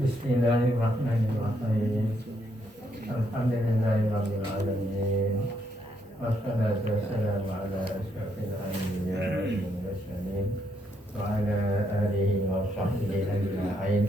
بسم الله الرحمن الرحيم الحمد لله رب العالمين والصلاة والسلام على أشرف الأنبياء والمرسلين وعلى آله وصحبه أجمعين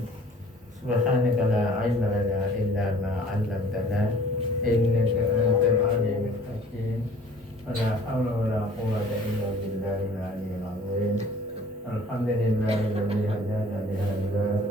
سبحانك لا علم لنا إلا ما علمتنا إنك أنت العليم الحكيم ولا حول ولا قوة إلا بالله العلي العظيم الحمد لله الذي هدانا لهذا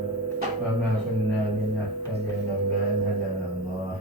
وما كنا لنهتدي لولا أن هدانا الله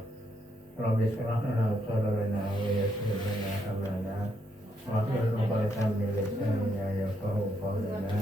رب اشرح لنا صدرنا ويسر لنا أمرنا واحلل عقدة من لساننا يفقه قولنا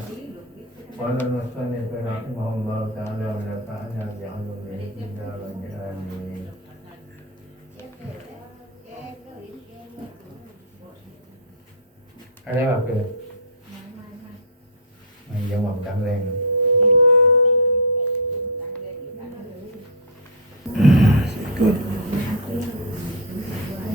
قال المصنف رحمه الله تعالى ونفعنا بعلومه في الدارين آمين Ở đây là quyền Mình dân vòng cảm lên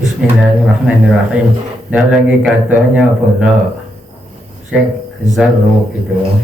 Bismillahirrahmanirrahim. Dan lagi katanya pula Syekh Zarruq itu.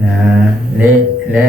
Nah, le le.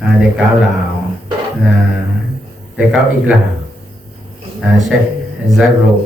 À, để cáo lào là để cáo ít lào à, Syekh Zarruq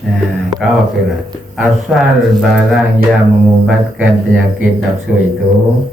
Nah, kau kira asal barang yang mengubatkan penyakit nafsu itu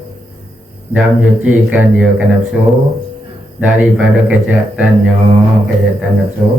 dan menyucikan dia ke nafsu daripada kejahatannya kejahatan nafsu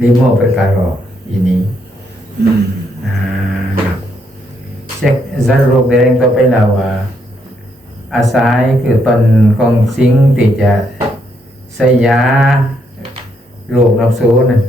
lima perkara ini nah, Syekh Zarruq แดงต่อไปแล้วว่าอาศัยคือตนของสิ่งที่จะใช้ยาโรคนำสูนั่น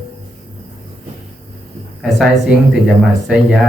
อาศัยสิ่งที่จะมาใช้ยา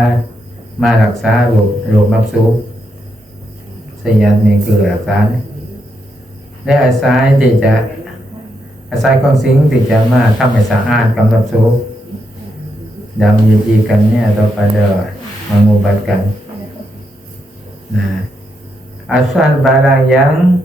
มารักษาโรคโรคนำสูใช้ยานี่คือรักษาเนี่ย และอาศัยที่จะ อาศัยของสิ่งที่จะมาทำให้สะอาดกำลังสุขดังยีจีกันเนี่ยต่อไปเดอ mengubatkan nah asal barang yang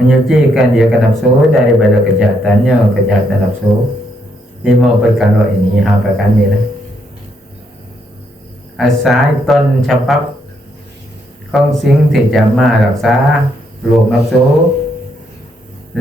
menyucikan dia ke nafsu daripada kejahatannya kejahatan nafsu lima perkara ini ha perkara ni lah asal ต้นฉบับของสิ่งที่จะมารักษาโรคนำสู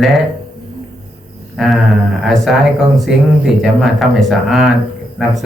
และอาอาศัยของสิ่งที่จะมาทำให้สะอาดนับโซ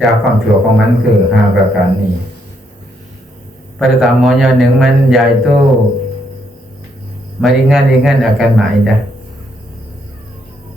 จากความชั่วของมันคือห้าประการนี้ pertamanya dengan yaitu meringan-ringan akan ma'idah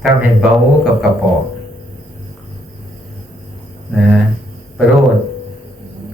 ทำให้เบากับกระเพาะนะโปรด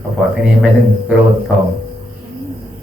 กระเพาะที่นี้ไม่ถึงโปรดทอง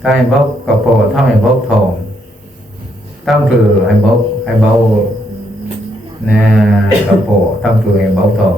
ถ้าให้เบากระเพาะถ้าให้เบาทอง ต้องคือให้เบาให้เบานะกระโปะต้องคือให้เบาทอง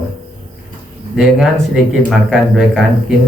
dengan sedikit makan โดยการกิน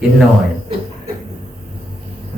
กินหน่อย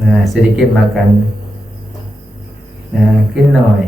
นะ sedikit makan นะกินหน่อย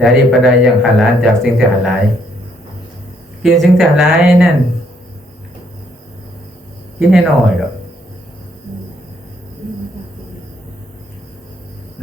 daripada yang halal จากสิ่งที่ halal กินสิ่งที่ halal นั่น กินให้หน่อยหรอก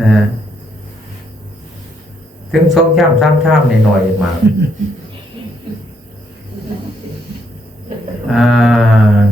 นะ ถึงสองชามสามชามในหน่อยๆมากอ่า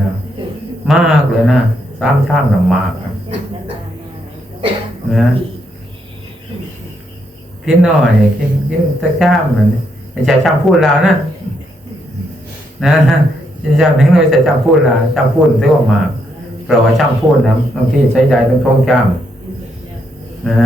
นะมากเลยนะสามชามน่ะมากอะนะกินหน่อยกินกินสักชามมันไม่ใช่ชามพูดแล้วนะนะกินชามหนึ่งไม่ใช่ชามพูดแล้วชามพูดถือว่ามากเพราะว่าชามพูดนะบางทีใช้ได้ทั้งสองชามอ่า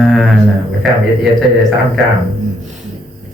นะแค่เอียดๆใช้ได้สามชาม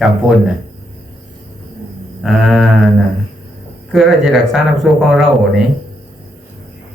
จำพุ่นนะอ่านะคือเราจะรักษาน้ำสู้ของเรานี่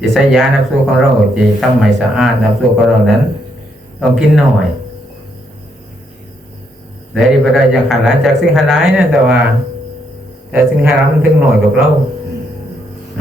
จะใช้ยาน้ำสู้ของเราจะทำให้สะอาดน้ำสู้ของเรานั้นต้องกินหน่อย daripada yang halal จากสิ่งฮาลาลนะแต่ว่า แต่สิ่งฮาลาลมันถึงหน่อยกับเรา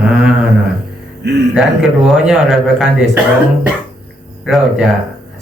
อ่านะ dan keduanya adalah perkara ที่สองเราจะ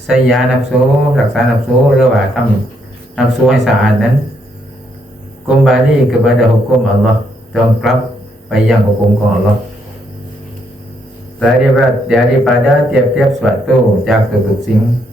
ใช้ยาน้ำสู้รักษาน้ำสู้หรือว่าทำ nafsu yang saat dan kembali kepada hukum Allah tongklap yang hukum Allah daripada daripada tiap-tiap suatu jak tutup sing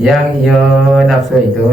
yang ia nafsu itu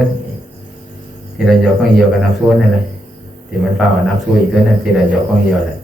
tidak jauh kong ia ke nafsu นั่นเลยที่มันเฝ้านับสู้อีกนั่นที่เราจะของเอียแหละ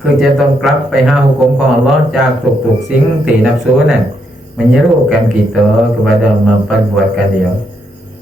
คือจะต้องกลับไปหาหุกมของอัลลอฮ์จากทุกๆสิ่งที่นับสู้นั่น menyerukan kita kepada memperbuatkan dia nafsu thì nafsu นั้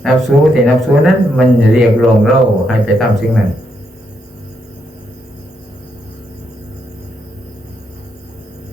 นับสูที่นับสูนั้น มันเรียกร้องเราให้ไปทำสิ่งนั้น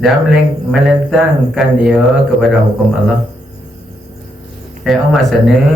dan meleng- melentangkan dia kepada hukum Allah ให้เอามาเสนอ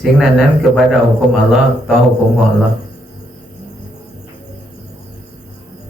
สิ่งนั้นนั้น kepada hukum Allah ต่อ hukum ของ Allah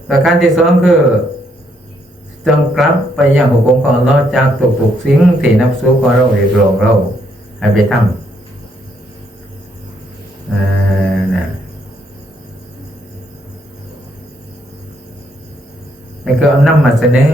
ประการที่สองคือจงกลับไปยังหุกมของ Allah จากทุกๆสิ่งที่นับสู้ของเราเรียกร้องเรา ให้ไปทำอ่านะแล้วก็เอาน้ำมาเสนอ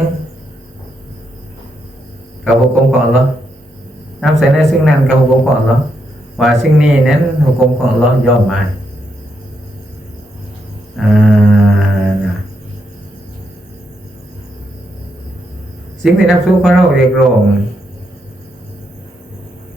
กับหุกมของ Allah นำเสนอสิ่งนั้นกับหุกมของ Allah ว่าสิ่งนี้นั้นหุกมของ Allah ย่อมมาอ่าสิ่งที่นับสู้ของเราเรียกร้อง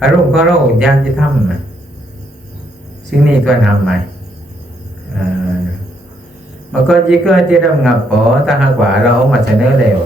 อารมณ์ของเรายากจะทำน่ะสิ่งนี้ก็ทำไหมอ่ามันก็ยิ่งก็จะทำงับปอถ้าหากว่าเราเอามาเสนอแล้ว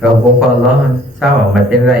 เราคงพอร้อนทราบว่ามันเป็นไร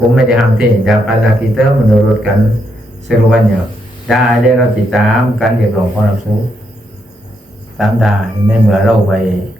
ผมไม่ได้ทำที่ dapat kita menurutkan seruannya ได้ได้เราติดตามการเรียกร้องของนับสู้ตามได้ในเมื่อเราไป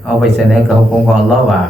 เอาไปเสนอกับองค์กรล้อว่า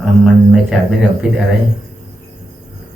อ่ามันไม่ใช่เป็นเรื่องผิดอะไร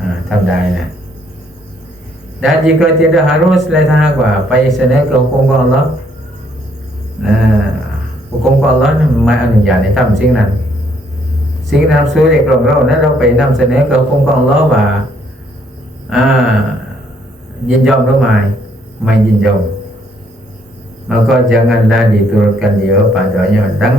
อ่าทำได้นะ dan jika tidak harus lain hal apa ไปเสนอกับ hukum ของ Allah นะ hukum ของ Allah นั้นไม่อนุญาตให้ทำสิ่งนั้นสิ่งนั้นสู้เรียกร้องเรานั้นเราไปนำเสนอกับ hukum ของ Allah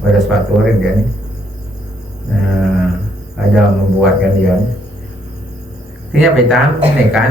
ว่าอ่ายินยอมหรือไม่ไม่ยินยอม maka janganlah diturunkan dia padanya ดังนั้นอย่าไปตามการนับสู้ padanya uh, nah, pada suatu orang kan uh, ada membuatkan dia ni thứ nhất phải tám này cái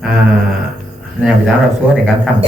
à, này phải tám là số này cái thầm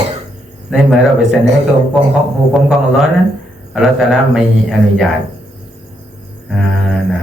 nên mà เราไปเสนอกับองค์ขององค์ของอัลลอฮ์นั้นอัลลอฮ์ตะลาไม่อนุญาตอ่านะ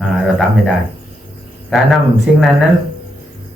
อ่าเราตามไม่ได้แต่นำสิ่งนั้นนั้น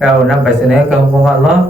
เรานำไปเสนอกับองค์ของอัลลอฮ์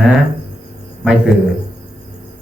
นะ ไม่คือ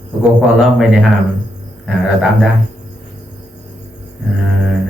ผู้ปกคองเราไม่ได้ห้าม เราตามได้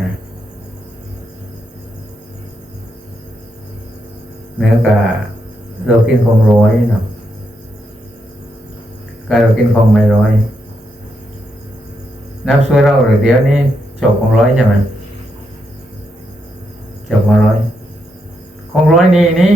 นะเนื้กับเรากินของร้อยเนาะก็เรากินของไม่ร้อย นับช่วยเราหรือเดี๋ยวนี้จบของร้อยใช่ไหมจบของร้อย ของร้อยนี่นี่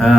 อ่า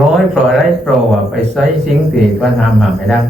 ร้อยปล่อยไรโปรอยไปใส่สิ่งที่พระธรรมหาไม่ได้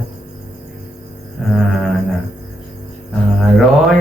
ร้อย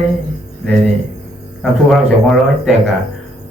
เดี๋ยวนี้เราทุกเราสองร้อยแต่ก็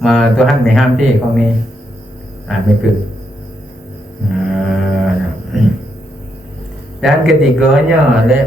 มาตัวท่านไม่ห้ามที่ของนี้อ่านไม่คือด้านกติกาเนี่ยและ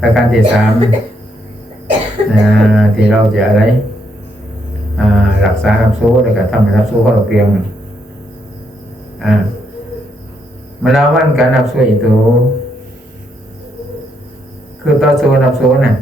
ประการที่สามที่เราจะอะไรรักษาคำสู้แล้วก็ทำให้คำสู้เขาเราเพียง อ่า melawan kan nafsu itu ketasuh nafsu nah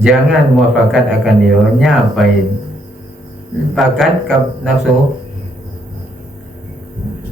jangan muafakat akan dia nyapain pakat ke nafsu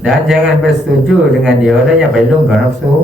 dan jangan bersetuju dengan dia dan nyapain lung ke nafsu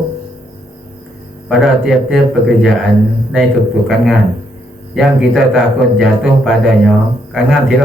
pada tiap-tiap pekerjaan ในทุกๆการงาน yang kita takut jatuh padanya การงานที่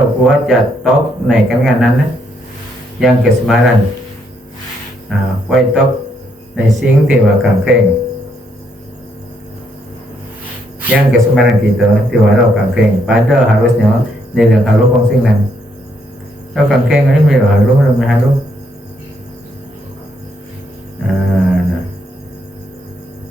yang kesemaran อ่าไว้ตกในสิ่งที่ว่ากางแกล้ง yang kesemaran kita ที่ว่าเรากางแกล้ง pada harusnya ในเรื่องอารมณ์ของสิ่งนั้นเรากางแกงอันนี้ไม่หรออารมณ์เราไม่อารมณ์อ่านะ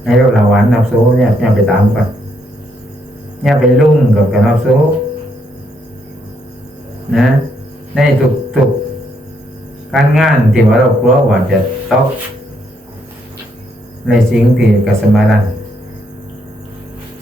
ให้เราระวังนับสู้เนี่ยอย่าไปตามกันอย่าไปลุ่งกับการรับสู้นะในทุกทุก การงานที่ว่าเรากลัวว่าจะตกในสิ่งที่กัสมารัน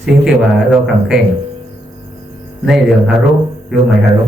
สิ่งที่ว่าเรากำแข่งในเรื่องฮารุหรือไม่ฮารุ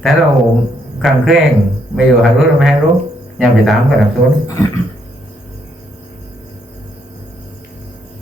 แต่เรากำแข่งไม่อยู่ฮารุหรือไม่ฮารุย่าไปตามกันรับสู้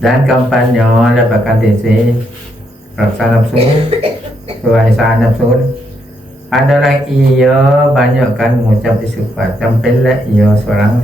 dan kampanye และประการที่สี่รักษานับสู้ Kebiasaan nafsu ni. Adalah ia banyakkan mengucap istighfar. Jempellah ia seorang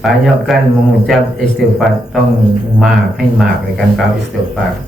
Banyakkan mengucap istighfar. Tong mak, hai mak dengan kau istighfar.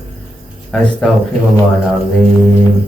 Astaghfirullahaladzim.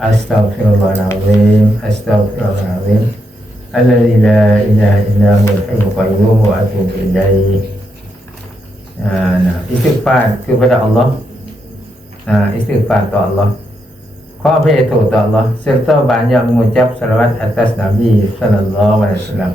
Astaghfirullahaladzim. Astaghfirullahaladzim. Alladzi la ilaha illa huwa al-hayyul qayyum wa atubu ilaih Ah, nah, istighfar kepada Allah. Nah, istighfar to Allah ข้อพิะเยซูต่อหลอเซลโซบานยังมูจับสารวัตรอัตัสนาบีสัลลัลลอฮุอะลัยสลัม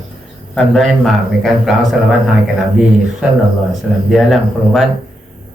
มันได้มากในการกล่าวสารวัตรฮากับนบีสัลลัลลอฮุอะลัยฮิสลามเยร์ลังครูวัด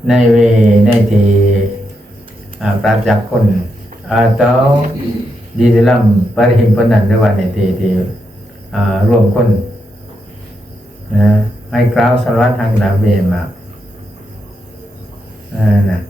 ในเวในทีปราบจากคนอาตอดีเดิลัมปริหิมพนันในวันในทีทีรวมคนนะให้กล่าวสารวัตรฮากับนบีมากนะ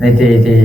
ในทีที่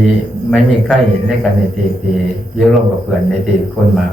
ไม่มีใกล้เห็นและกันในทีที่ยื้อลงกับเพื่อนในทีคนมา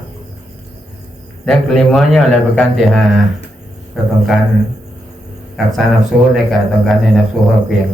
และกลิมอเนี่ยอะไรประการที่หาก็ต้องการรักษาหนับสู้แลการต้องการใน้หนับสู้เพียง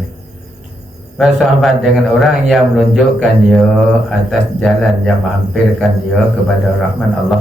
Bersahabat dengan orang yang menunjukkan dia atas jalan yang menghampirkan dia kepada rahmat Allah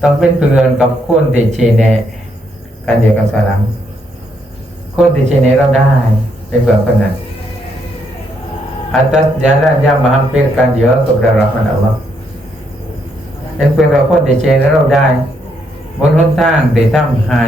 ต้องเป็นเพื่อนกับคนที่เชี้แนกันเดียวกันสลังคนที่เชี้แนเราได้เป็นเพื่อนคนนั้น atas jalan yang menghampirkan dia kepada rahmat Allah เป็นเพื่อนกับคนที่ชี้แนะเราได้บนหนทางที่ทำให้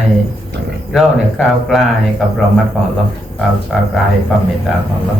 เราเนี่ยก้าวกล้าให้กับรหมัดของเราก้าวกล้าวไกลความเมตตาของเรา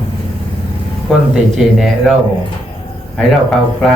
คนที่ชี้แนเราให้เราก้าวกล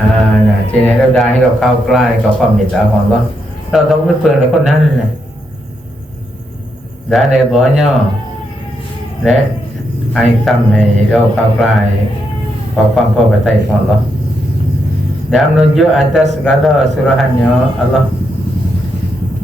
อ่านะชี้แนเราได้ให้เราก้าวกล้ากับความเมตตาของเราเราต้องเป็นเพื่อนกับคนนั้นนะได้ในบ่อเนาะและ ให้ทำให้เราก้าวกลกับความพอพระทัยของเรา dan menunjuk atas segala suruhannya Allah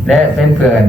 และเป็นเพื่อน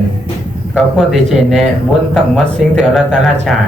กับผู้ที่ชี้แนะบนทั้งหมดสิ่งที่อัลลอฮฺตะอาลาใช้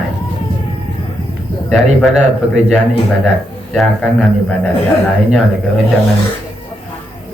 daripada pekerjaan ibadat จากการงานอิบาดัตอย่าง lainnya เลยก็ jangan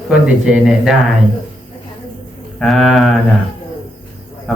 คนที่ชี้แนะได้อ่านะ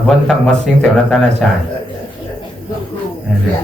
บนทั้งหมดสิ่งที่อัลลอฮฺตะ อาลาใช้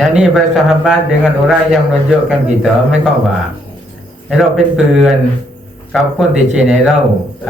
yang ini bersahabat dengan orang yang menunjukkan kita ไม่เข้าว่าให้เราเป็นเพื่อน กับคนที่ชี้แนะเรา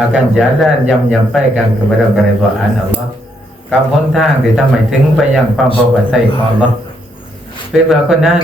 akan jalan yang menyampaikan kepada keridhaan Allah กับหนทางที่ทำให้ถึงไปยังความพอพระทัยของ Allah เป็นแบบคนนั้น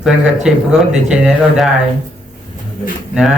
เพื่อนกับชีพคนที่ชี้แนเราได้นะ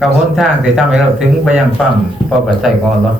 กับหนทางที่ทำให้เราถึงไปยังความพอพระทัยของ Allah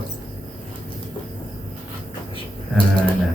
อ่านะ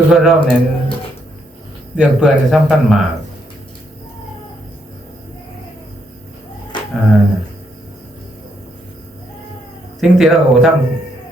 คือคนเราเนี่ยเรื่องเพื่อนสำคัญมากสิ่งที่เราท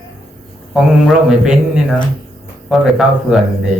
ำของเราไม่เป็นนี่นะเพราะไปเข้าเพื่อนดี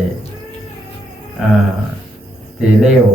ดีเร็ว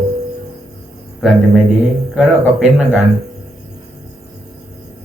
เพื่อนจะไม่ดี ก็เราก็เป็นเหมือนกัน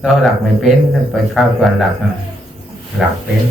เราหลักไม่เป็นไปเข้าเพื่อนหลักหลักเป็น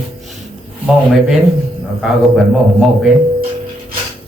โมงไม่เป็น เราเข้ากับเพื่อนโมโมเป็น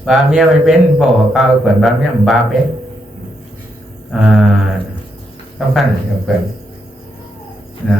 บาเมียไม่เป็นบอกว่าเขากับเพื่อนบาเมียบาเป็นอ่าสำคัญกับเพื่อนนะ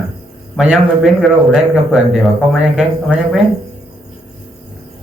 มันยังไม่เป็นก็เราเล่นกับเพื่อนแต่ว่าเขาไม่ยังแข็งเขาไม่ยังเป็น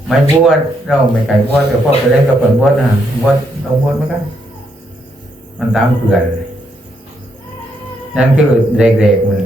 ไม่บวชเราไม่ไก่บวชแต่พ่อไปเล่นกับเพื่อนบวชนะบวชเราบวชเหมือนกันมันตามเพื่อนนั่นคือเด็กๆมัน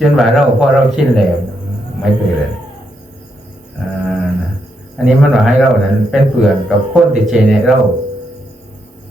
จนว่าเราพอเราชินแล้วไม่เปลี่อน อันนี้มันบอกให้เรานั้น เป็นเปลือกกับคนติเจในเรา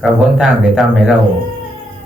กับหนทางที่ทำให้เรา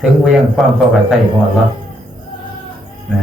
ถึงเวียงความพอกับใจของเราเนะ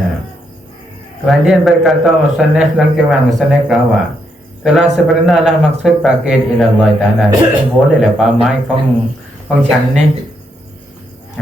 การเรียนไปการต่อมสนเนหลังจากวางสนเนกล่าวว่าแต่ละสเปดาห์ละมักสุดปากเกตอิละลอยตาดาเป็นโบเลยแหละป่าไม้ของของฉันนี่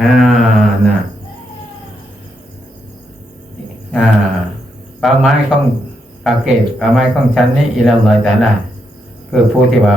อ่านะอ่าป่าไม้ของปากเกตป่าไม้ของฉันนี่อิละลอยตาดา คือผู้ที่ว่า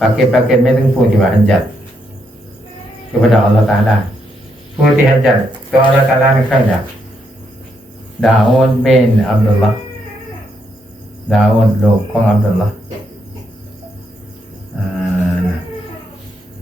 ปากเก็ตปากเก็ตไม่ถึงผู้ที่ว่าหันจัดคือพระดาวอัลตาด้ผู้ที่หันจัดตัวอัลตาด้ไม่ค่อยอยากดาวน์เบนอับดุลละดาวน์ลูกของอับดุลละ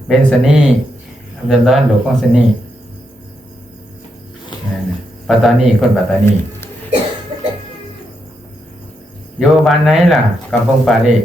เบนสนีอับดุลละลูกของสนีปัตตานีคนปัตตานีโยบานไหนล่ะกำพงปาลี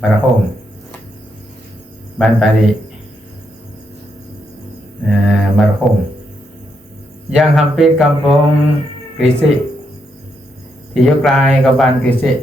บาราโฮมบ้านปารี uh, marhum yang hampir kampung Gresik Tiup Kelai Kaban Gresik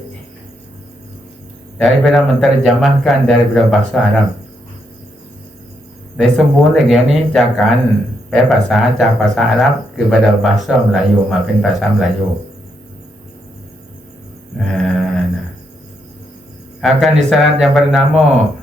daripada menterjemahkan daripada bahasa Arab ในสมบูรณ์อย่างเดียวนี้จากการแปลภาษาจากภาษาอาหรับคือภาษาภาษามลายูมาเป็นภาษามลายูอ่านะ akan disyarat yang bernama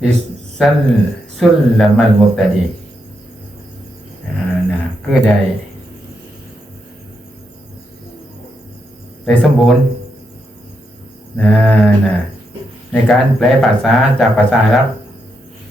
Isan Sulamal Muqtadi nah คือใดได้สมบูรณ์นะนะในการแปลภาษาจากภาษาอาหรับ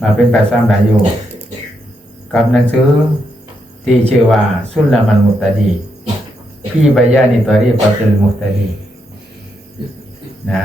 มาเป็นภาษาลายูกับหนังสือที่ชื่อว่าสุลามันมุตตดีพี่บายานิตอรีปัตลมุตตดีนะ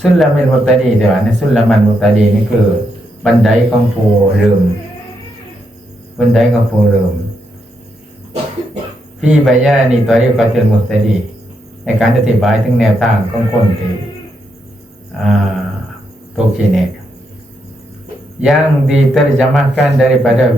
สุลามันมุตตดีเดี๋ยวนะสุลามันมุตตดีนี่คือ บันไดของผู้เริ่มบันไดของผู้เริ่มพี่บายานิตอรีปัตลมุตตดี ในการอธิบายถึงแนวทางของคนที่ตกชี้แนะ yang diterjemahkan daripada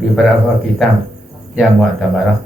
beberapa kitab yang mu'tabarah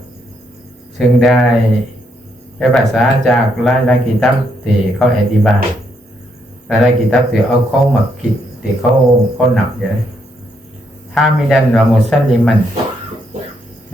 ซึ่งได้ภาษาจากหลายหลายกิตับที่เขาอธิบาย หลายหลายกิตับที่เอาเขามาคิดที่เขาเขาหนักอยู่นะถ้ามีดันว่ามุสลิมัน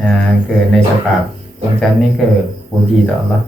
อ่าคือในสภาพตรงชั้นนี้คือปูจีต่อ Allah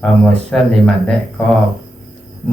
ว่ามุสลิมันได้ก็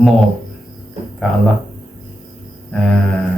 โมกกับ Allah อ่า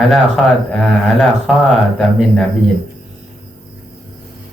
ala khat ala khatamin nabiyyin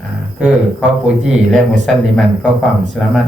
อ่าคือข้อปูจีและมุสลิมันก็ความสลามัต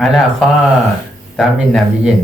อาลาข้อ ตามินนบียิน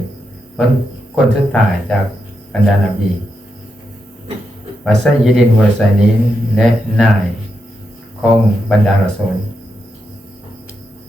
คนคนสุดท้ายจากบรรดานบีวาสัยยิดินวาสัยนินและนายของบรรดารอซูล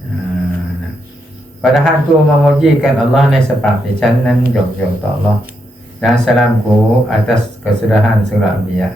อ่านะ Padahal ku memujikan Allah ในสภาพที่ฉันนั้นยกย่องต่อ Allah dan salamku atas kesudahan segala anbiya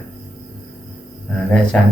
อ่าและฉัน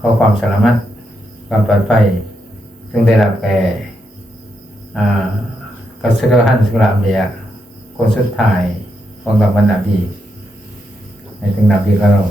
ขอความสลามัตความปลอดภัยจงได้รับแก่อ่า กัสรหันสุรอัมเบียคนสุดท้ายของกับบรรดาบีในถึงนบีของเรา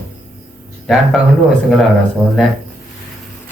dan penghulu segala rasul และ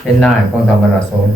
เป็นนายของตบรรดา rasul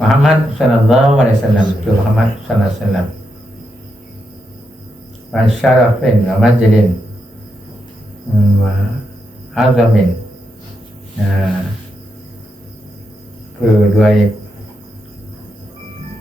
Muhammad sallallahu alaihi wasallam คือ Muhammad sallallahu alaihi wasallam มาชาราฟินกับมัจลินอืมาอาซามินอ่าคือด้วย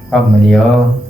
ความเหนียวอ่าความอ่ามัจลินปูจีนะยว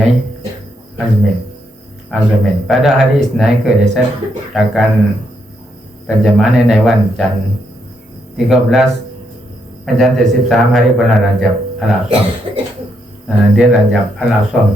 ญ่อาซามินอาซามิน pada hari Isnin ke desa akan terjemahan ในวันจันทร์13 Ajan 13 hari bulan Rajab Al-Asam uh, Dia Rajab Al-Asam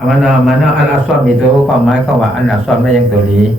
Mana mana Al-Asam itu Kau main kau buat Al-Asam yang tuli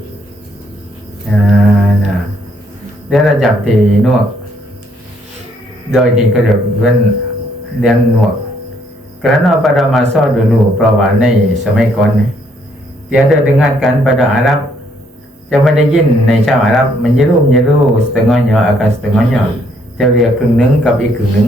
เดี๋ยวเราจับตีนวดโดยที่ก็เดี๋ยวเว่นเลี้ยงนวดกระนอปรมาซอดูนูประวัติในสมัยก่อนนะเดี๋ยวเราดึงงานกันประดาอารับ จะไม่ได้ยินในชาวอารับมันยรูปยรูสตงอนยออาการสตงอนยอจะเรียกครึ่งหนึ่งกับอีกครึ่งหนึ่ง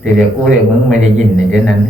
แต่เรียกกูเรียกมึงไม่ได้ยินในเดือนนั้น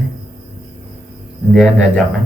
เดือนเราจับไหม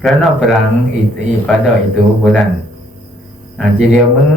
กระนอปรังอีอีปัดออีตูบุรันอาจจะเรียกมึง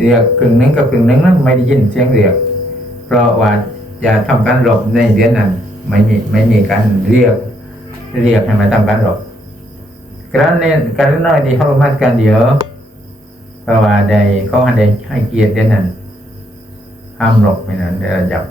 เรียกคืนหนึ่งกับครึ่งหนึ่งนั้นไม่ได้ยินเสียงเรียก เพราะว่าจะทำการหลบในเดือนนั้นไม่มีไม่มีการเรียกเรียกให้มาทำการหลบ kerana kerana dihormatkan dia เพราะว่าได้เขาให้ได้ให้เกียรติเด่นนั้นห้ามหลบไม่นั้นได้ระดับ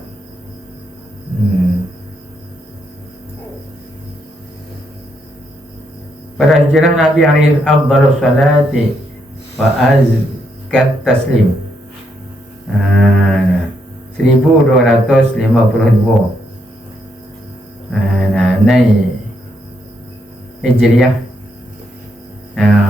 อืม Pada hijrah Nabi alaihi afdhalus salati wa azkat taslim. Ah, 1252. Ah, nah, ใน Hijriah อ่า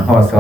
พศ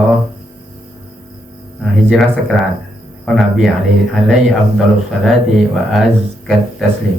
hijrah sekerat wa Nabi alaihi alaihi afdhalus salati wa azkat taslim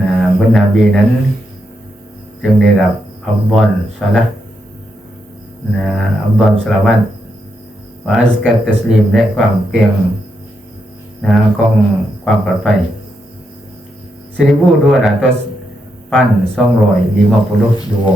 นะบนนบีนั้นจึงได้รับอับบอนสละนะอับบอนสลาวัน วาอัสกัตตัสลีมและความเกรียงนะของความปลอดภัย seribu dua ratus pan songroi lima puluh dua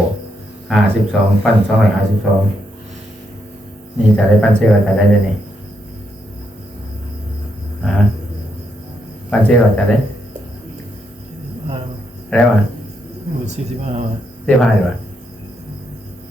ah sip song pan songroi ah sip song นี่จะได้ปันเชื่อจะได้เลยนี่อ่าปันเชื่อจะได้ห้าได้ป่ะหมื่นสี่สิบห้าเสียพายหรือเปล่า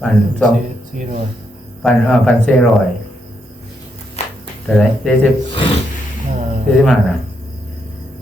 ปันสองสี่สี่ร้อยปันเออปันเซรอย แต่ไรเจ็ดสิบห้าเจ็ดสิบห้านะ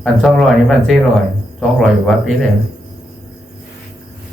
ปันสองร้อยนี่ปันเซรอยสองร้อยวัดปีเลย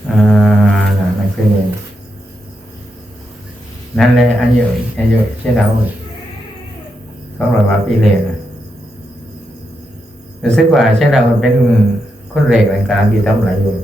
อ่าน่ะนั่นคือนี่นั่นเลยอายุอายุเช่นเราสองร้อยวัดปีเลยนะรู้สึกว่าเช่นเราเป็นคนเร็กในการที่ทำหลายอยู่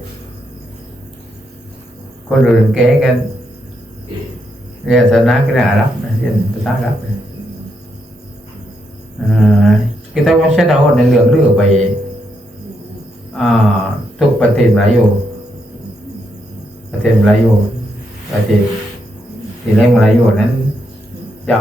คนอื่นเก๋กันเรียนศาสนา cái là Arab รียนภาษาอาหรับอ่า kita masih tahu ในเรื่องเลือกไปอ่าทุกประเทศหลายอยู่ประเทศหลายอยู่ประเทศที่เล่นหลายอยู่นั้นจะ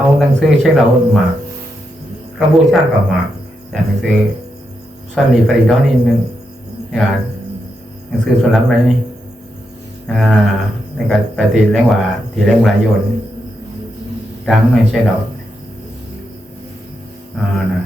เอาหนังสือเช็คเรามากัมพูชาก็มาอย่างหนังสือซันนีฟริดอนนี่นึงอย่างหนังสือสลับอะไรนี่ อ่าในการปฏิเรียกว่าที่เรียกว่าโยนดังไม่ใช่ดอก อ่านะ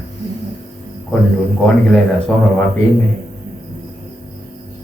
คนหลุนก้อนกันเลยแต่สองร้อยกว่าปีนี่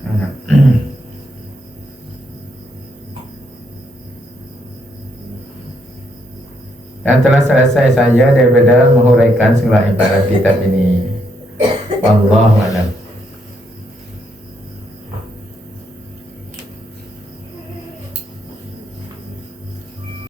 อ่านะ Dan telah selesai saya daripada menguraikan segala ibarat kitab ini. Wallahu a'lam.